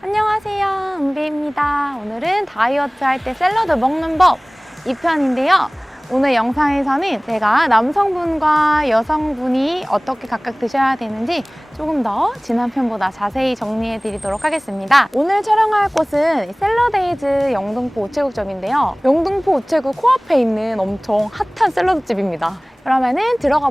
안녕하세요. 은비입니다. 오늘은 다이어트 할 때 샐러드 먹는 법 2편인데요. 오늘 영상에서는 제가 남성분과 여성분이 어떻게 각각 드셔야 되는지 조금 더 지난 편보다 자세히 정리해 드리도록 하겠습니다. 오늘 촬영할 곳은 샐러데이즈 영등포 우체국점인데요. 영등포 우체국 코앞에 있는 엄청 핫한 샐러드집입니다. 그러면은 들어가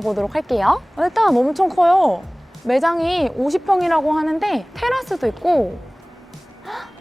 보도록 할게요. 일단 엄청 커요. 매장이 50평이라고 하는데 테라스도 있고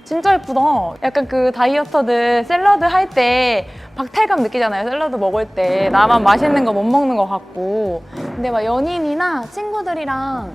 진짜 예쁘다. 약간 그 다이어터들 샐러드 할 때 박탈감 느끼잖아요. 샐러드 먹을 때 나만 맛있는 거 못 먹는 것 같고. 근데 막 연인이나 친구들이랑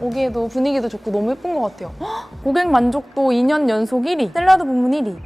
오기에도 분위기도 좋고 너무 예쁜 것 같아요. 헉, 고객 만족도 2년 연속 1위, 샐러드 부문 1위.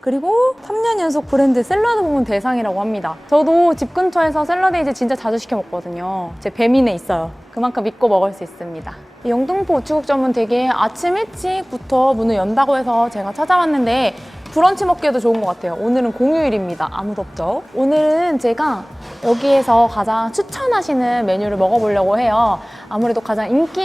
그리고 3년 연속 브랜드 샐러드 부문 대상이라고 합니다. 저도 집 근처에서 샐러데이즈 진짜 자주 시켜 먹거든요. 제 배민에 있어요. 그만큼 믿고 먹을 수 있습니다. 이 영등포 우체국점은 되게 아침 일찍부터 문을 연다고 해서 제가 찾아왔는데 브런치 먹기에도 좋은 것 같아요. 오늘은 공휴일입니다. 아무도 없죠. 오늘은 제가 여기에서 가장 추천하시는 메뉴를 먹어보려고 해요. 아무래도 가장 인기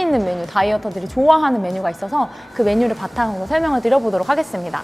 있는 메뉴, 다이어터들이 좋아하는 메뉴가 있어서 그 메뉴를 바탕으로 설명을 드려보도록 하겠습니다.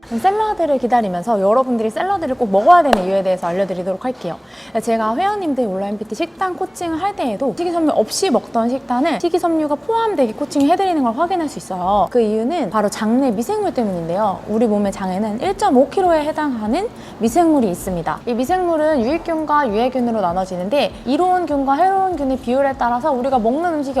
샐러드를 기다리면서 여러분들이 샐러드를 꼭 먹어야 되는 이유에 대해서 알려드리도록 할게요. 제가 회원님들 온라인 PT 식단 코칭을 할 때에도 식이섬유 없이 먹던 식단을 식이섬유가 포함되게 코칭해드리는 걸 확인할 수 있어요. 그 이유는 바로 장내 미생물 때문인데요. 우리 몸의 장에는 1.5kg에 해당하는 미생물이 있습니다. 이 미생물은 유익균과 유해균으로 나눠지는데 이로운 균과 해로운 균의 비율에 따라서 우리가 먹는 음식이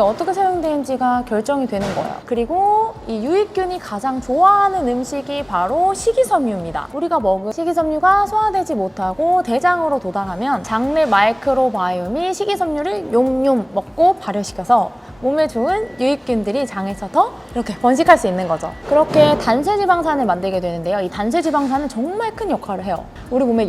어떻게 사용되는지가 결정이 되는 거예요. 그리고 이 유익균이 가장 좋아하는 음식이 바로 식이섬유입니다. 우리가 먹은 식이섬유가 소화되지 못하고 대장으로 도달하면 장내 마이크로바이옴이 식이섬유를 용용 먹고 발효시켜서 몸에 좋은 유익균들이 장에서 더 이렇게 번식할 수 있는 거죠. 그렇게 단세지방산을 만들게 되는데요. 이 단세지방산은 정말 큰 역할을 해요. 우리 몸의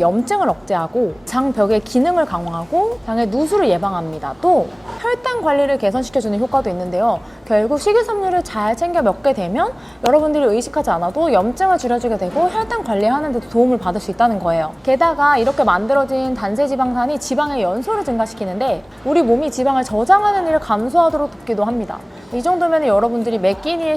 염증을 억제하고 장 벽의 기능을 강화하고 장의 누수를 예방합니다. 또 혈당 관리를 개선시켜주는 효과도 있는데요. 결국 식이섬유를 잘 챙겨 먹게 되면 여러분들이 의식하지 않아도 염증을 줄여주게 되고 혈당 관리하는 데도 도움을 받을 수 있다는 거예요. 게다가 이렇게 만들어진 단세 지방산이 지방의 연소를 증가시키는데 우리 몸이 지방을 저장하는 일을 감소하도록 돕기도 합니다. 이 정도면 여러분들이 매 끼니에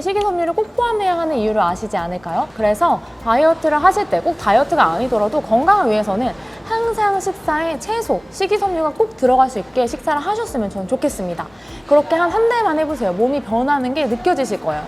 식이섬유를 꼭 포함해야 하는 이유를 아시지 않을까요? 그래서 다이어트를 하실 때 꼭 다이어트가 아니더라도 건강을 위해서는 항상 식사에 채소, 식이섬유가 꼭 들어갈 수 있게 식사를 하셨으면 저는 좋겠습니다. 그렇게 한 한 달만 해보세요. 몸이 변하는 게 느껴지실 거예요.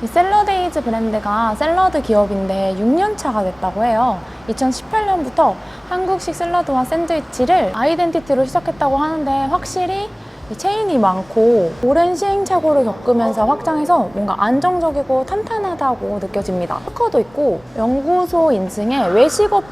이 샐러데이즈 브랜드가 샐러드 기업인데 6년 차가 됐다고 해요. 2018년부터 한국식 샐러드와 샌드위치를 아이덴티티로 시작했다고 하는데 확실히 이 체인이 많고 오랜 시행착오를 겪으면서 확장해서 뭔가 안정적이고 탄탄하다고 느껴집니다. 특허도 있고 연구소 인증의 외식업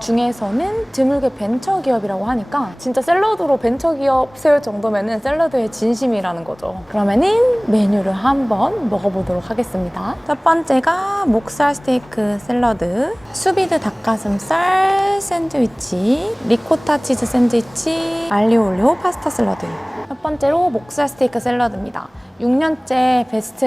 중에서는 드물게 벤처 기업이라고 하니까 진짜 샐러드로 벤처 기업 세울 정도면은 샐러드의 진심이라는 거죠. 그러면은 메뉴를 한번 먹어보도록 하겠습니다. 첫 번째가 목살 스테이크 샐러드, 수비드 닭가슴살 샌드위치, 리코타 치즈 샌드위치, 알리올리오 파스타 샐러드. 첫 번째로 목살 스테이크 샐러드입니다. 6년째 베스트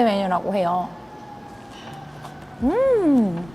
메뉴라고 해요. 음.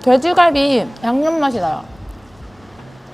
돼지갈비 양념 맛이 나요.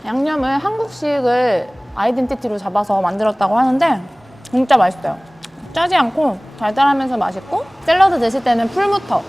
양념을 한국식을 아이덴티티로 잡아서 만들었다고 하는데 진짜 맛있어요. 짜지 않고 달달하면서 맛있고 샐러드 드실 때는 풀부터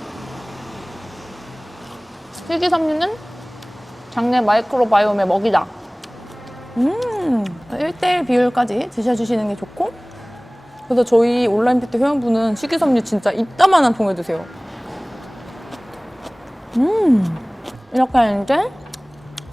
식이섬유는 장내 마이크로바이옴의 먹이다. 음, 1대1 비율까지 드셔주시는 게 좋고 그래서 저희 온라인 PT 회원분은 식이섬유 진짜 이따만한 통을 드세요. 음, 이렇게 이제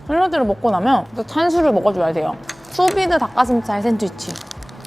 샐러드를 먹고 나면 또 탄수를 먹어줘야 돼요. 수비드 닭가슴살 샌드위치.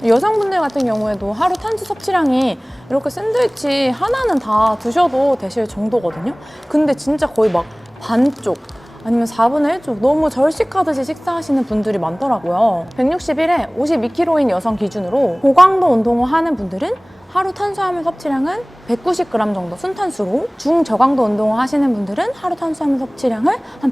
여성분들 같은 경우에도 하루 탄수 섭취량이 이렇게 샌드위치 하나는 다 드셔도 되실 정도거든요. 근데 진짜 거의 막 반쪽 아니면 4분의 1쪽 너무 절식하듯이 식사하시는 분들이 많더라고요. 161에 52kg인 여성 기준으로 고강도 운동을 하는 분들은 하루 탄수화물 섭취량은 190g 정도 순탄수로 중저강도 운동을 하시는 분들은 하루 탄수화물 섭취량을 한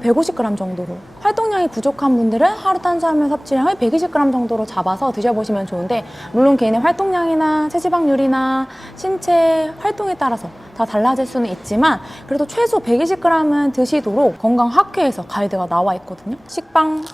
150g 정도로 활동량이 부족한 분들은 하루 탄수화물 섭취량을 120g 정도로 잡아서 드셔보시면 좋은데 물론 개인의 활동량이나 체지방률이나 신체 활동에 따라서 다 달라질 수는 있지만 그래도 최소 120g은 드시도록 건강 학회에서 가이드가 나와 있거든요. 식빵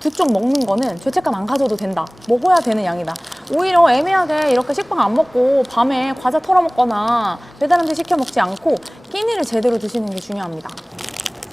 두쪽 먹는 거는 죄책감 안 가져도 된다. 먹어야 되는 양이다. 오히려 애매하게 이렇게 식빵 안 먹고 밤에 과자 털어 먹거나 배달 음식 시켜 먹지 않고 끼니를 제대로 드시는 게 중요합니다.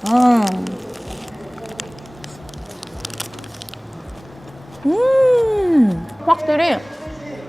음. 음. 확실히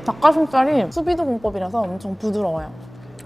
닭가슴살이 수비드 공법이라서 엄청 부드러워요.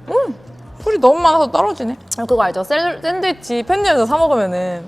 음. 풀이 너무 많아서 떨어지네. 그거 알죠? 샌- 샌드위치 편의점에서 사 먹으면은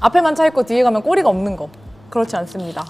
앞에만 차 있고 뒤에 가면 꼬리가 없는 거. 그렇지 않습니다.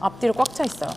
앞뒤로 꽉 차 있어요.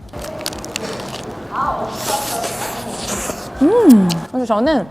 음. 그래서 저는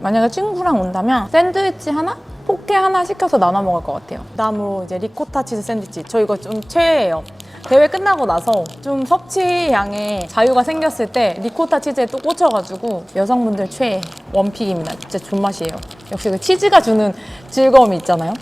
만약에 친구랑 온다면 샌드위치 하나? 포케 하나 시켜서 나눠 먹을 것 같아요. 그다음으로 이제 리코타 치즈 샌드위치. 저 이거 좀 최애예요. 대회 끝나고 나서 좀 섭취량에 자유가 생겼을 때 리코타 치즈에 또 꽂혀가지고 여성분들 최애 원픽입니다. 진짜 존맛이에요. 역시 그 치즈가 주는 즐거움이 있잖아요.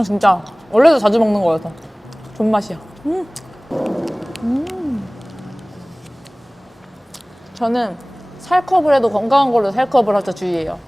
음 진짜 원래도 자주 먹는 거여서 존맛이야. 음. 음. 저는 살컵을 해도 건강한 걸로 살컵을 하자 주의해요.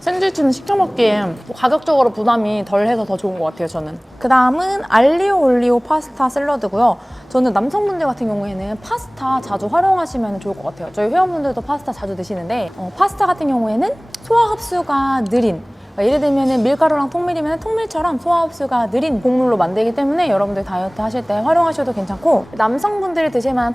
샌드위치는 시켜 먹기에 뭐 가격적으로 부담이 덜 해서 더 좋은 것 같아요, 저는. 그 다음은 알리오 올리오 파스타 샐러드고요. 저는 남성분들 같은 경우에는 파스타 자주 활용하시면 좋을 것 같아요. 저희 회원분들도 파스타 자주 드시는데, 어, 파스타 같은 경우에는 소화 흡수가 느린 그러니까 예를 들면 밀가루랑 통밀이면 통밀처럼 소화 흡수가 느린 곡물로 만들기 때문에 여러분들 다이어트 하실 때 활용하셔도 괜찮고 남성분들이 드실 만한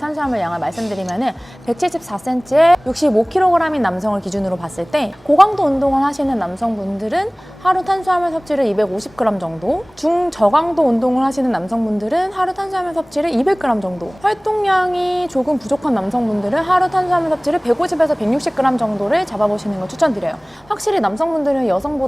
탄수화물 양을 말씀드리면 174cm에 65kg인 남성을 기준으로 봤을 때 고강도 운동을 하시는 남성분들은 하루 탄수화물 섭취를 250g 정도 중저강도 운동을 하시는 남성분들은 하루 탄수화물 섭취를 200g 정도 활동량이 조금 부족한 남성분들은 하루 탄수화물 섭취를 150에서 160g 정도를 잡아보시는 걸 추천드려요. 확실히 남성분들은 여성보다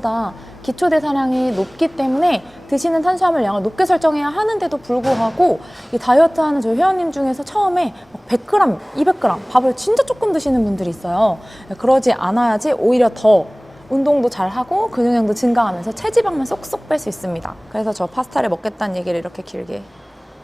기초 대사량이 높기 때문에 드시는 탄수화물 양을 높게 설정해야 하는데도 불구하고 이 다이어트 하는 저희 회원님 중에서 처음에 막 100g, 200g 밥을 진짜 조금 드시는 분들이 있어요. 그러지 않아야지 오히려 더 운동도 잘 하고 근육량도 증가하면서 체지방만 쏙쏙 뺄 수 있습니다. 그래서 저 파스타를 먹겠다는 얘기를 이렇게 길게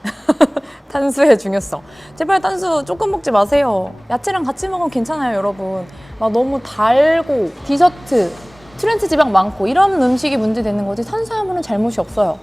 탄수의 중요성. 제발 탄수 조금 먹지 마세요. 야채랑 같이 먹으면 괜찮아요, 여러분. 막 너무 달고 디저트, 트랜스 지방 많고 이런 음식이 문제되는 거지 탄수화물은 잘못이 없어요.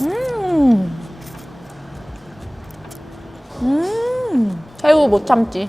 음. 음. 새우 못 참지.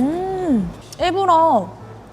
음. 일부러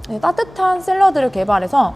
네, 따뜻한 샐러드를 개발해서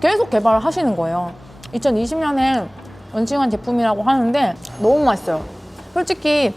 계속 개발을 하시는 거예요. 2020년에 런칭한 제품이라고 하는데 너무 맛있어요. 솔직히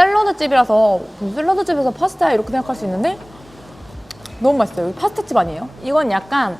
샐러드 집이라서 샐러드 집에서 파스타 이렇게 생각할 수 있는데 너무 맛있어요. 여기 파스타 집 아니에요? 이건 약간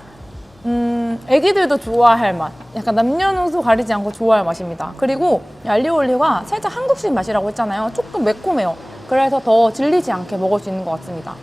음, 애기들도 좋아할 맛. 약간 남녀노소 가리지 않고 좋아할 맛입니다. 그리고 알리올리오가 살짝 한국식 맛이라고 했잖아요. 조금 매콤해요. 그래서 더 질리지 않게 먹을 수 있는 것 같습니다.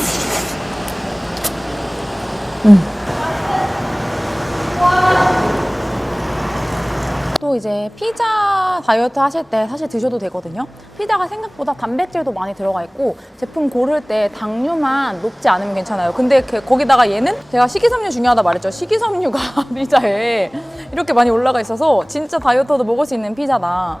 또 이제 피자 다이어트 하실 때 사실 드셔도 되거든요. 피자가 생각보다 단백질도 많이 들어가 있고 제품 고를 때 당류만 높지 않으면 괜찮아요. 근데 그- 거기다가 얘는 제가 식이섬유 중요하다 말했죠. 식이섬유가 피자에 이렇게 많이 올라가 있어서 진짜 다이어트도 먹을 수 있는 피자다.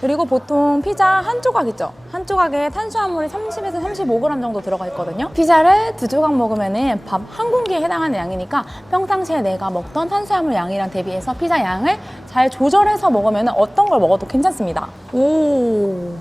그리고 보통 피자 한 조각 있죠? 한 조각에 탄수화물이 30에서 35g 정도 들어가 있거든요. 피자를 두 조각 먹으면은 밥한 공기에 해당하는 양이니까 평상시에 내가 먹던 탄수화물 양이랑 대비해서 피자 양을 잘 조절해서 먹으면 어떤 걸 먹어도 괜찮습니다. 오,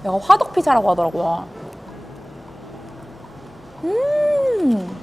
이거 화덕 피자라고 하더라고요. 음,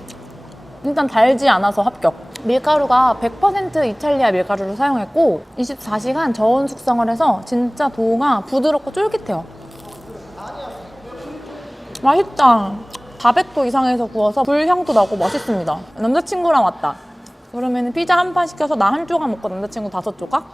일단 달지 않아서 합격. 밀가루가 100% 이탈리아 밀가루를 사용했고 24시간 저온 숙성을 해서 진짜 도우가 부드럽고 쫄깃해요. 맛있다. 400도 이상에서 구워서 불향도 나고 맛있습니다. 남자친구랑 왔다. 그러면 피자 한 판 시켜서 나 한 조각 먹고 남자친구 다섯 조각?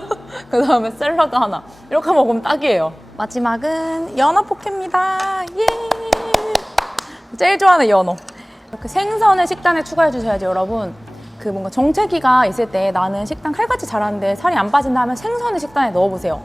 그 다음에 샐러드 하나. 이렇게 먹으면 딱이에요. 마지막은 연어 포케입니다. 예! 제일 좋아하는 연어. 이렇게 생선을 식단에 추가해 주셔야죠, 여러분. 그 뭔가 정체기가 있을 때 나는 식단 칼같이 잘하는데 살이 안 빠진다 하면 생선을 식단에 넣어보세요.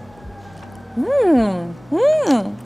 음, 음,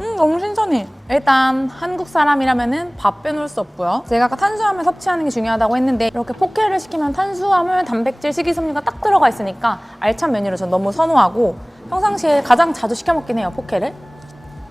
음, 너무 신선해. 일단 한국 사람이라면은 밥 빼놓을 수 없고요. 제가 아까 탄수화물 섭취하는 게 중요하다고 했는데 이렇게 포케를 시키면 탄수화물, 단백질, 식이섬유가 딱 들어가 있으니까 알찬 메뉴를 전 너무 선호하고 평상시에 가장 자주 시켜 먹긴 해요, 포케를.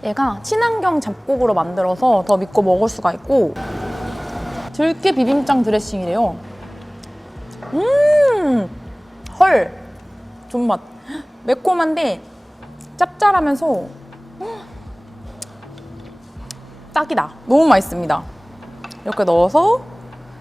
얘가 친환경 잡곡으로 만들어서 더 믿고 먹을 수가 있고 들깨 비빔장 드레싱이래요. 음, 헐, 존맛. 매콤한데 짭짤하면서 음, 딱이다. 너무 맛있습니다. 이렇게 넣어서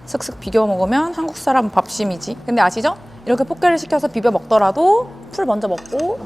슥슥 비벼 먹으면 한국 사람 밥심이지. 근데 아시죠? 이렇게 포케를 시켜서 비벼 먹더라도 풀 먼저 먹고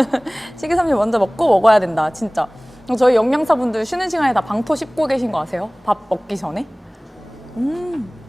식이섬유 먼저 먹고 먹어야 된다. 진짜. 저희 영양사분들 쉬는 시간에 다 방토 씹고 계신 거 아세요? 밥 먹기 전에? 음.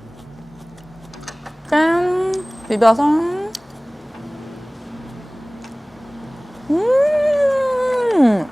짠. 비벼서. 음.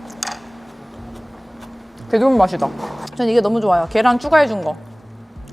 되게 좋은 맛이다. 전 이게 너무 좋아요. 계란 추가해준 거.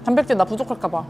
단백질 나 부족할까봐.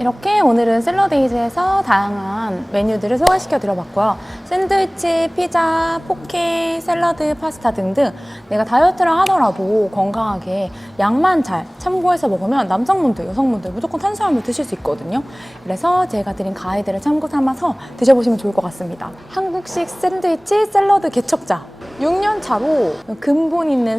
이렇게 오늘은 샐러데이즈에서 다양한 메뉴들을 소개시켜 드려봤고요. 샌드위치, 피자, 포케, 샐러드, 파스타 등등 내가 다이어트를 하더라도 건강하게 양만 잘 참고해서 먹으면 남성분들, 여성분들 무조건 탄수화물 드실 수 있거든요. 그래서 제가 드린 가이드를 참고 삼아서 드셔보시면 좋을 것 같습니다. 한국식 샌드위치, 샐러드 개척자 6년 차로 근본 있는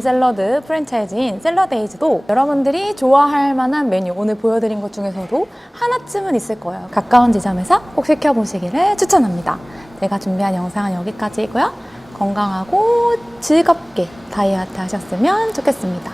샐러드 프랜차이즈인 샐러데이즈도 여러분들이 좋아할 만한 메뉴 오늘 보여드린 것 중에서도 하나쯤은 있을 거예요. 가까운 지점에서 꼭 시켜보시기를 추천합니다. 제가 준비한 영상은 여기까지이고요. 건강하고 즐겁게 다이어트 하셨으면 좋겠습니다.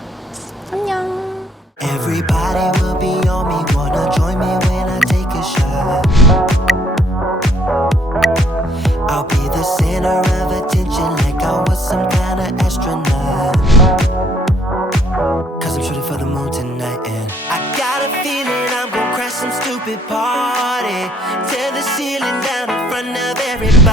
안녕.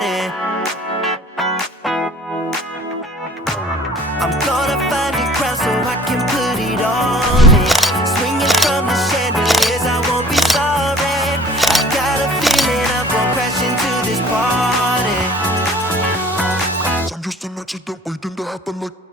Shot. I'm gonna find a crown so I can put it on it. Swinging from the chandeliers, I won't be sorry. I got a feeling I'm gonna crash into this party. I'm just an accident waiting to happen like